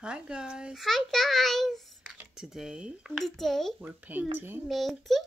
Hi guys. Hi guys. Today Today we're painting making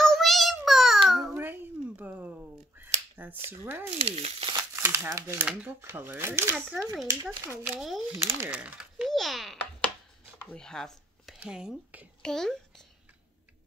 a rainbow. a rainbow. That's right. We have the rainbow colors We have a rainbow color here. here. We have pink, Pink,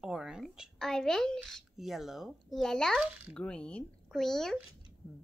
orange, orange, yellow, yellow, green, green,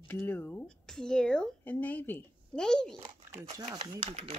blue, blue, and navy. navy. Good job, navy blue.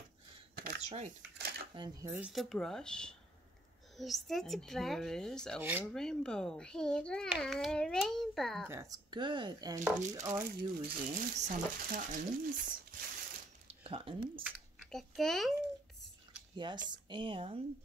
That's right. And here's the brush. Here's the And here brush. is our rainbow. Here's our rainbow. That's good. And we are using some cottons. Cottons. Buttons Yes, and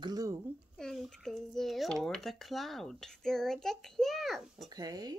glue and glue for the cloud. For the cloud. Okay?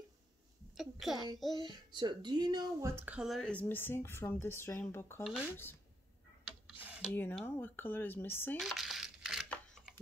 Okay. So, do you know what color is missing from this rainbow colors? Do you know what color is missing?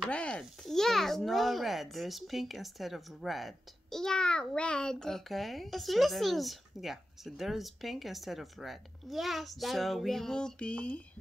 Red. Yeah, There's no red. red. There's pink instead of red. Yeah, red. Okay? It's so missing. there's- Yeah, so there is pink instead of red. Yes, So we red. will be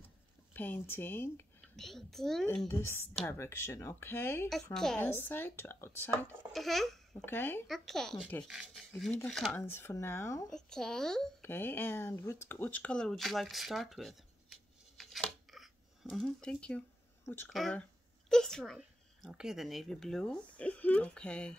painting painting. in this direction, okay? okay? From inside to outside, Uh-huh. okay? Okay. Okay. Give me the cottons for now. Okay. Okay, and which which color would you like to start with? Mm-hmm, thank you. Which color? This one. Okay, the navy blue. Mm-hmm. Okay.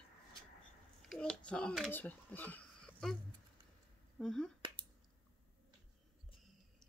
So oh, this way, this way. Mm. Mm-hmm.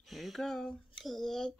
Here you go. Here.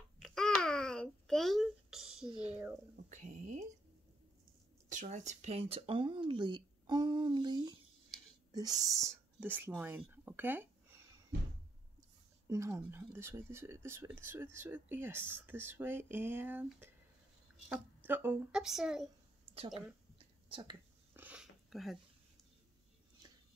Thank you. Okay. Try to paint only, only this this line, okay? No, no, this way, this way, this way, this way, this way. Yes, this way and up. Uh oh. I'm sorry. it's okay. It's okay. Go ahead.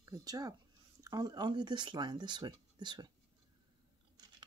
Good job. On- only this line, this way, this way.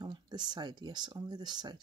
Oh, this side. Yes, only this side.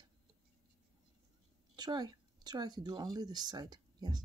Try, try to do only this side. Yes.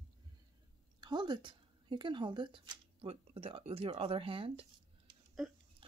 Hold it. You can hold it with with, the, with your other hand.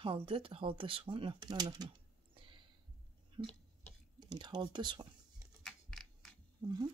Hold it. Hold this one. No, no, no, no. Hmm. And hold this one. Mm-hmm.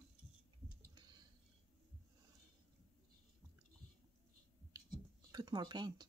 Put more paint.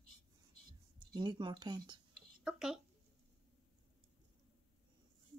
You need more paint. Okay.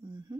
Mm-hmm.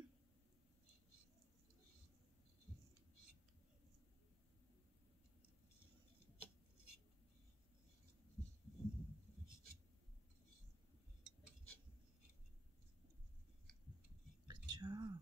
Good job.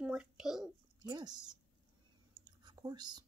More paint. Yes. Of course.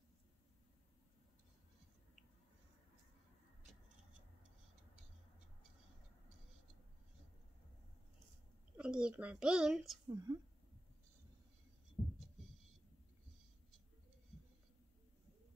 I need more paint. Mm-hmm.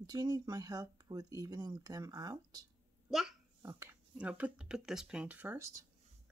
Do you need my help with evening them out? Yeah. Okay. No, put put this paint first.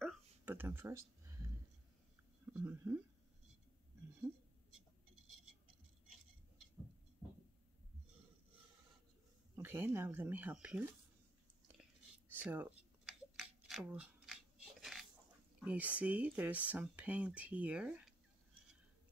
Oh. Put them first. Mm-hmm. Okay, now let me help you. So, oh, you see, there's some paint here,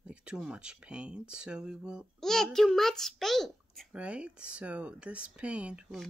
like too much paint. So we will Yeah, too much paint. right? So this paint will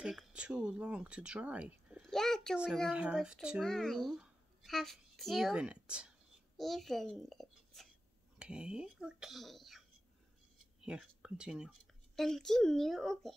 take too long to dry. Yeah, too So we have with the line. to Have to even it. even it. Okay, Okay. here, continue. Continue. Okay.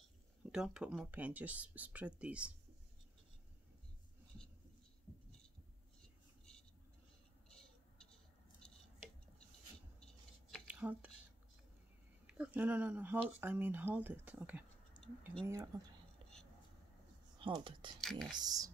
Don't put more paint, just spread these. Hold. No, no, no, no. Hold. I mean, hold it. Okay. Give me your other hand. Hold it. Yes.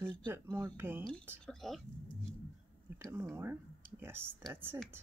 A little bit more paint. Okay. A little bit more. Yes, that's it.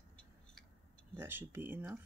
That should be enough.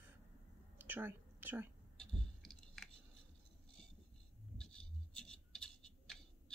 Try, try.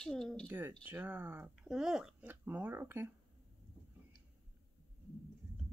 Hmm. Good job. More. More? Okay.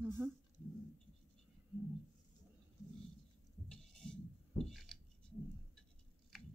Mm-hmm.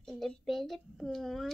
a little bit more,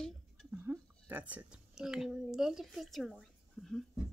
Mm-hmm. That's it. and a little bit more.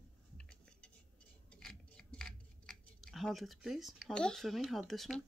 Hold it, please. Hold it for me. Hold this one.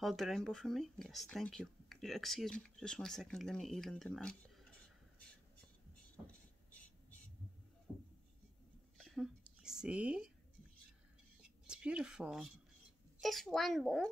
Hold the rainbow for me. Yes, thank you. Excuse me, just one second. Let me even them out. Hmm, See? It's beautiful. Just one more.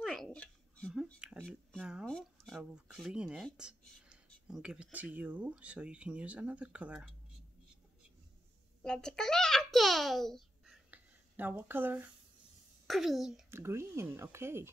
hmm Now I will clean it and give it to you so you can use another color. Let's collect it. Now, what color? Green. Green. Okay.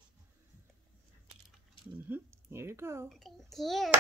Hmm Here you go. Thank you.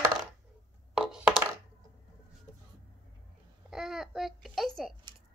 Uh, what is it?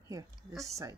Here, this side.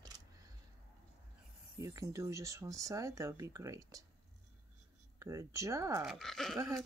You can do just one side. That would be great. Good job. Go ahead.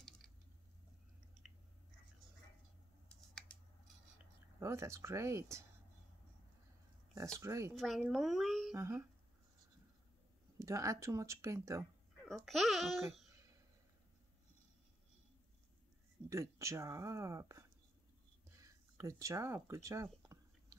Oh, that's great. That's great. One more. Uh huh. Don't add too much paint though. Okay. Okay. Good job. Good job. Good job.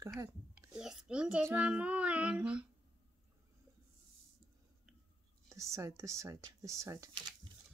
Go ahead. Yes, painted one more. Mhm. This side, this side, this side.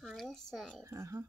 On this side. Uh huh.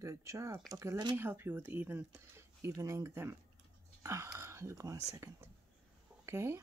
Good job. Okay, let me help you with even evening them. Ah, look one second. Okay.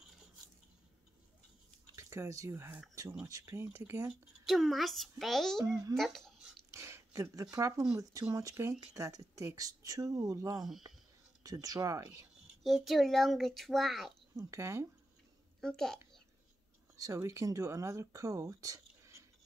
Because you had too much paint again. Too much space. Mhm. Okay. The the problem with too much paint that it takes too long to dry. It's too long to try. Okay. Okay. So we can do another coat,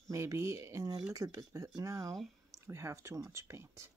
maybe in a little bit, but now we have too much paint.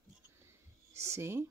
See?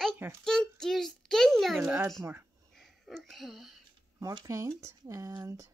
I Here. can't use skin on it. add more, Okay. more paint, and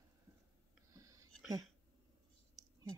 here, here.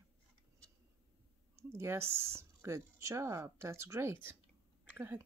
Yes, good job. That's great. Go ahead.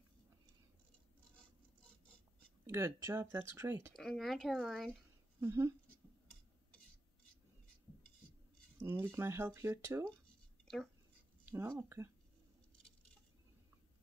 Good job. That's great. Another one. Mm-hmm. Need my help here too? No. No? Okay.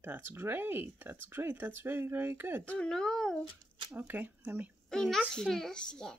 That's great. That's great. That's very, very good. Oh no. Okay, let me. let We're me not finished yet.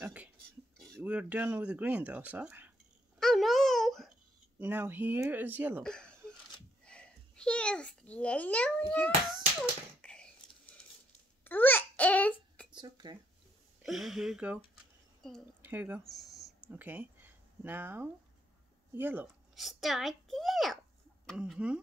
Okay. We're done with the green though, so Oh no. now here is yellow. Here's yellow now. Yes. What is It's okay. Here, here you go. Here you go. Okay. Now yellow. start yellow? Mm-hmm.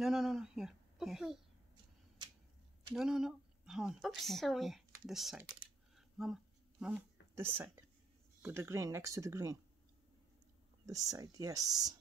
No, no, no, no. Here, here. No, no, no. Hold on. Oops, Here, sorry. here. This side. Mama, mama. This side. With the green, next to the green. This side, yes.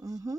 Mm-hmm.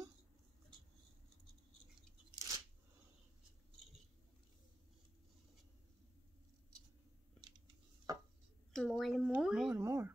More and more. More, and more.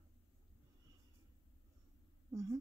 Mm-hmm.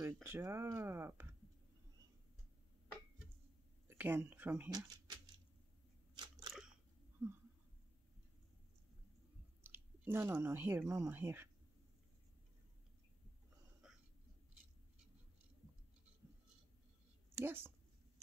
Good job. Again, from here. Mhm. No, no, no. Here, Mama, here. Yes.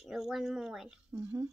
One more. Mm-hmm.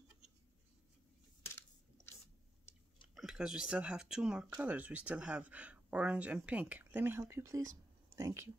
Because we still have two more colors. We still have orange and pink. Let me help you, please. Thank you.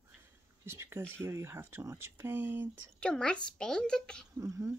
Just because here you have too much paint. Too much paint. Okay. Mm-hmm.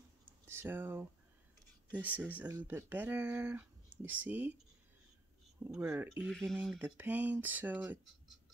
So this is a little bit better. You see? We're evening the paint so it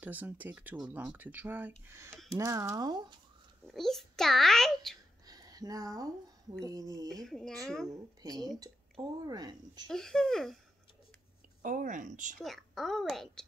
doesn't take too long to dry. Now, We start. now we need Now to paint orange. Mm-hmm. Orange. Yeah, orange.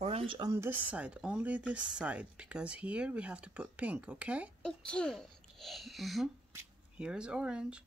Orange on this side, only this side, because here we have to put pink, okay? Okay. Mm-hmm. Here is orange.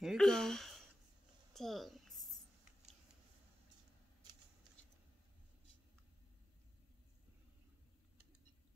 Here you go. Thanks.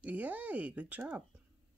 Yay, good job.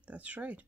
That's right.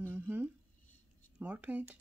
Mm-hmm. More paint.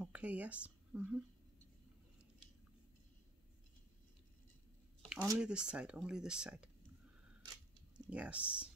Okay, yes. mm -hmm. Only this side, only this side. Yes.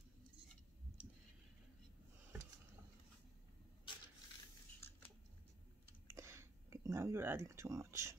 Okay, now you're adding too much.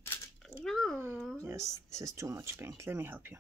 No. Yes, this is too much paint. Let me help you.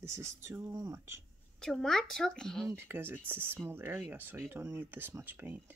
This is too much. Too much? Okay. Mhm, Because it's a small area, so you don't need this much paint.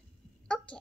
Okay.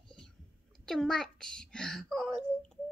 Too much. Oh,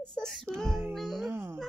this is so small. And tiny.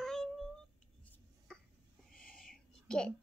Good.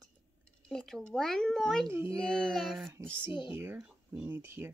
Little one more And here, left. you see here, we need here.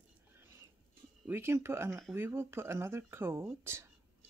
We can put an, we will put another coat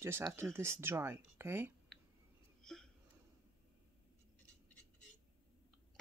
just after this dry, okay?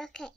Okay.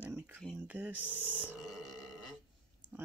Let me clean this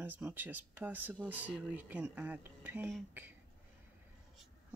as much as possible so we can add pink.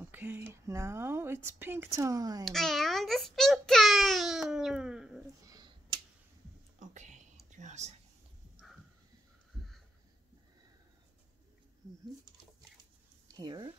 Okay, now it's pink time. I am the spring time. Okay, give me a second. Mhm. Here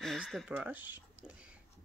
is the brush,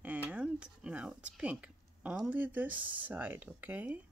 and now it's pink. Only this side, okay?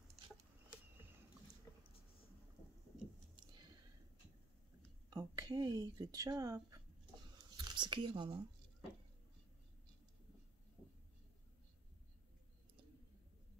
Okay, good job. Sikia, Mama.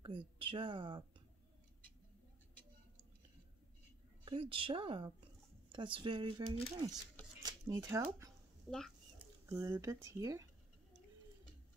Good job. Good job. That's very, very nice. Need help? Yeah. A little bit here.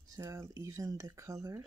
So I'll even the color.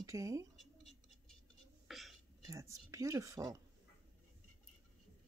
Okay. That's beautiful.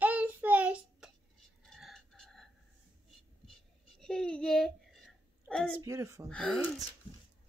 And first. Here. That's beautiful, right?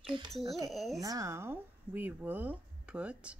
It Okay, is. now we will put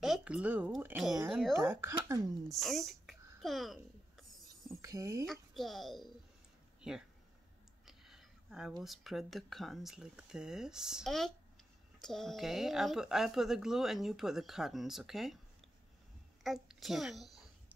the It glue and glue the cottons. and then. Okay, Okay. here. I will spread the cottons like this. Okay. Okay, I put I put the glue and you put the cottons. Okay, Okay.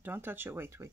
don't touch it. Wait, wait,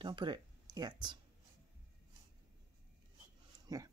don't put it yet. Here.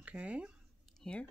Okay, here,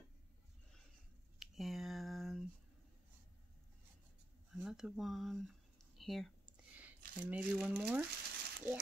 and another one here, and maybe one more. Yeah.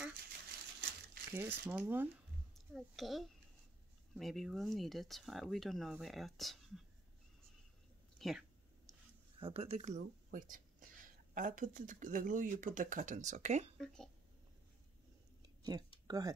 Okay, a small one. Okay. Maybe we'll need it. Uh, we don't know where yet. Here. I'll put the glue. Wait. I'll put the, the glue, you put the cottons, okay? Okay. Here, go ahead.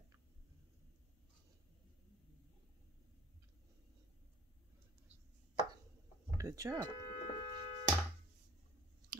Good job.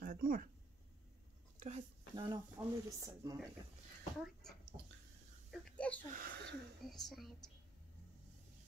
Add more. Go ahead. No, no, only this side. What? Oh, this one. This one. This side.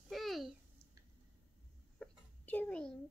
Hey. What are you doing?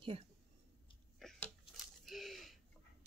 Here.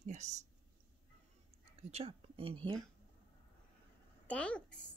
Yes. Good job. And here. Thanks.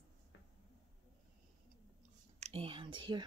And here.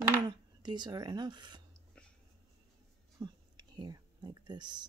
No, no, no. These are enough. Hmm, Here, like this.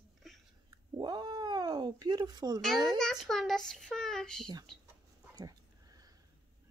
Whoa, beautiful, And right? that one is first. Yeah.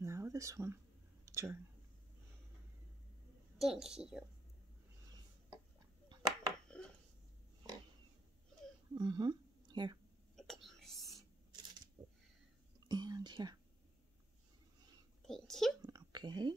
Now this one. Turn. Thank you. Mm-hmm. Here. Thanks. And here. Thank you. Okay.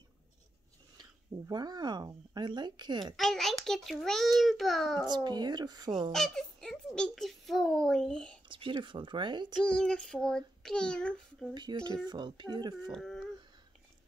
Wow, I like it. I like it rainbow. It's beautiful. It's, it's beautiful. It's beautiful, right? Beautiful. Beautiful. Beautiful, beautiful.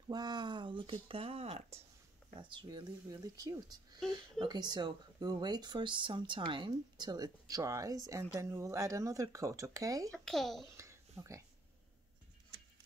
Wow, look at that. That's really, really cute. Okay, so we'll wait for some time till it dries and then we will add another coat, okay? Okay. Okay.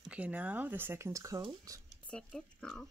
Okay, now the second coat. Second now.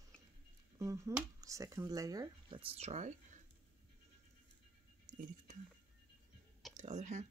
Mm-hmm. Second layer. Let's try. The other hand.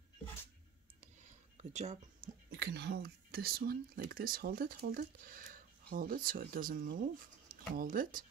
Good job. You can hold this one like this. Hold it, hold it, hold it so it doesn't move. Hold it.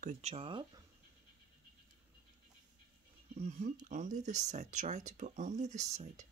Good job. Mm-hmm. Only this side. Try to put only this side.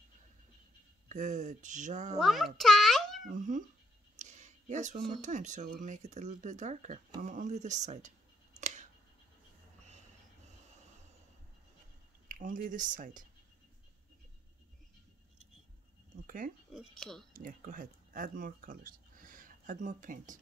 Good job. One more time. Mm-hmm. Yes, one more time. So we'll make it a little bit darker. Mama, only this side. Only this side. Okay? Okay. Yeah, go ahead. Add more colors. Add more paint.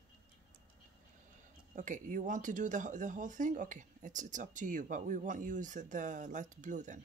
Okay, you want to do the the whole thing? Okay, it's it's up to you, but we won't use the, the light blue then.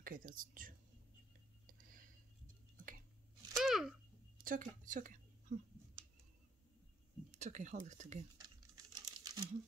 Okay, that's two. Okay. Ah, It's okay. It's okay. It's okay. Hold it again. hmm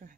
Go ahead.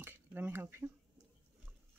Okay, let me help you.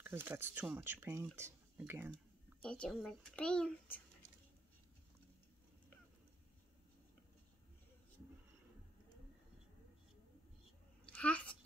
Because that's too much paint again. there's too much paint.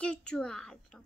Have to dry them.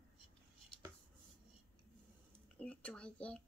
You dry it.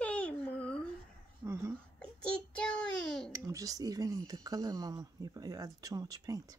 Hey, Mom. Mm-hmm. What you doing? I'm just evening the color, Mama. You, you added too much paint.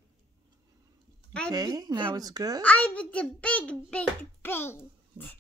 Okay, now it's good. I with the big, big paint.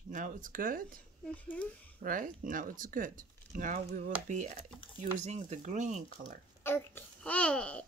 Now it's good, Mm-hmm. right? Now it's good. Now we will be using the green color. Okay.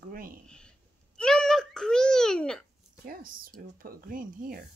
Green. No more green. Yes, we will put green here.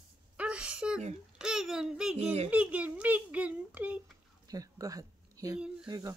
Said Here. big and big Here. and big and big and big. Here, go ahead. Here, Here. here you go.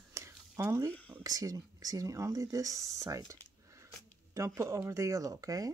Only, excuse me, excuse me, only this side. Don't put over the yellow, okay?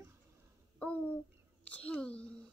Okay.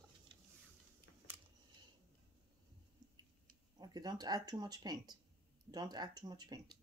Okay, don't add too much paint. Don't add too much paint.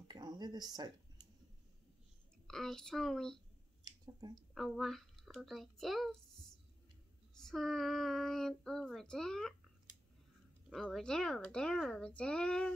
Okay, only this side. I sorry. It's okay. I want like this. Side over there. Over there, over there, over there.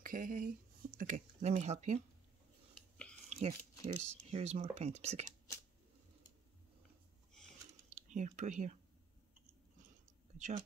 Okay. Okay, let me help you. Here, here's here's more paint. Psyche. Here, put here. Good job.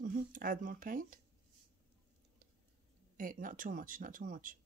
Mm-hmm. Add more paint. Hey, not too much, not too much.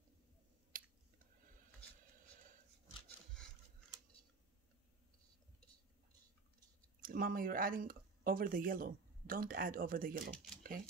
Mama, you're adding over the yellow. Don't add over the yellow, okay?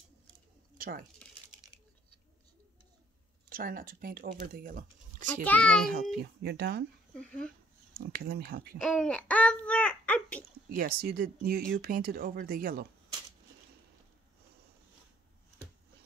Try. Try not to paint over the yellow. Excuse me, let me help you. You're done? Mhm. Okay, let me help you. And over a. Yes, you did. You you painted over the yellow.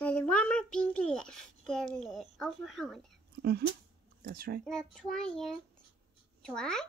And one more pink left. Is. Over here. Mm-hmm. That's right. Now try it. Try?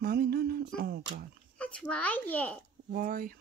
Mommy, no, no. Oh God. Let's try it. Why?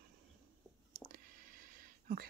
Okay.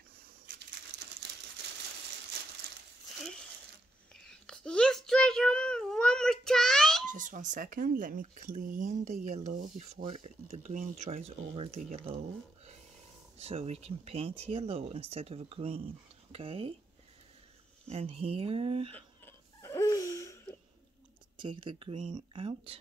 Just try it one more time. Just one second. Let me clean the yellow before the green dries over the yellow. So we can paint yellow instead of green. Okay? And here, take the green out.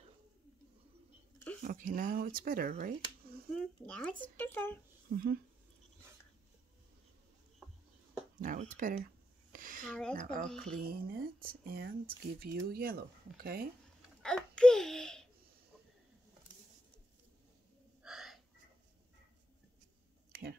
Okay, now it's better, right? hmm Now it's better. Mm-hmm. Now it's better. Now it's Now better. I'll clean it and give you yellow, okay? Okay. Here.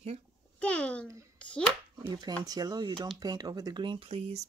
Here. Thank you. You paint yellow, you don't paint over the green, please.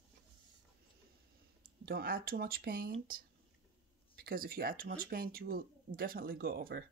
Don't add too much paint because if you add too much paint, you will definitely go over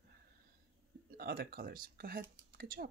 other colors. Go ahead. Good job.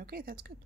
Okay, that's good.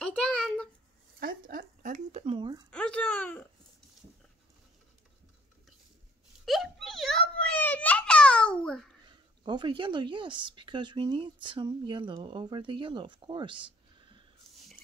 I done. Add, add, add a little bit more. I done. It's over yellow. Over yellow, yes, because we need some yellow over the yellow, of course.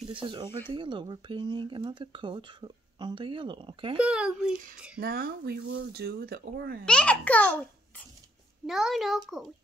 This is over the yellow. We're painting another coat for, on the yellow, okay? Good. Now we will do the orange. Big coat. No, no coat.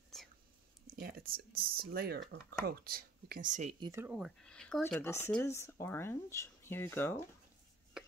Yeah, it's it's layer or coat. We can say either or. Coat. So this is orange. Here you go.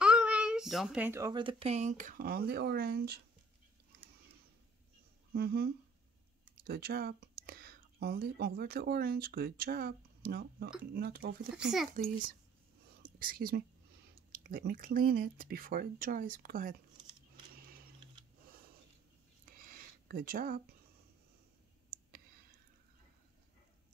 orange. Don't paint over the pink, only orange. Mm-hmm. Good job. Only over the orange. Good job. No, no, not over the pink, please. Excuse me. Let me clean it before it dries. Go ahead. Good job.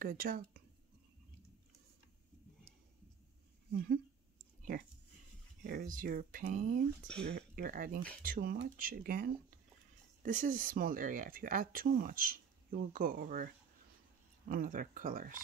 Good job. Mm-hmm. Here. Here's your paint. You're, you're adding too much again. This is a small area. If you add too much, you will go over another colors.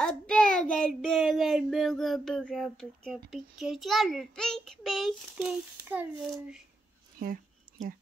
A big and big and bigger, bigger, bigger, bigger colors. Big, big, big colors. Here, here.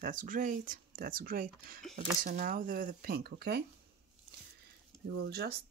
That's great. That's great. Okay, so now the, the pink, okay? We will just,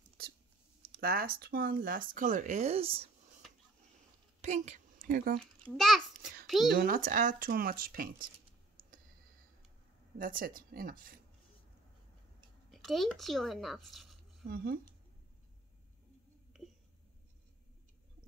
last one, last color is pink. Here you go. That's pink. Do not add too much paint. That's it. Enough. Thank you enough. Mm-hmm.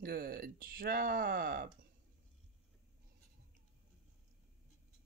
Good job.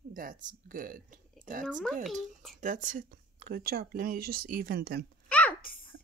That's good. That's no more good. paint. That's it. Good job. Let me just even them.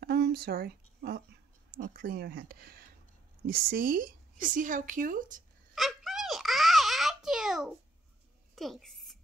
Out. I'm sorry. I'll, I'll clean your hand. You see? You see how cute? Ah, hey, I, I do. Thanks.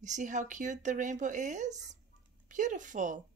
You see how cute the rainbow is? Beautiful.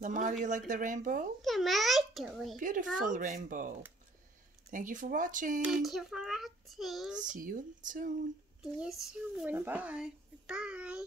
Lamar, do you like the rainbow? Come I like the rainbow. Beautiful rainbow. Thank you for watching. Thank you for watching. See you soon. See you soon. Bye bye. Bye.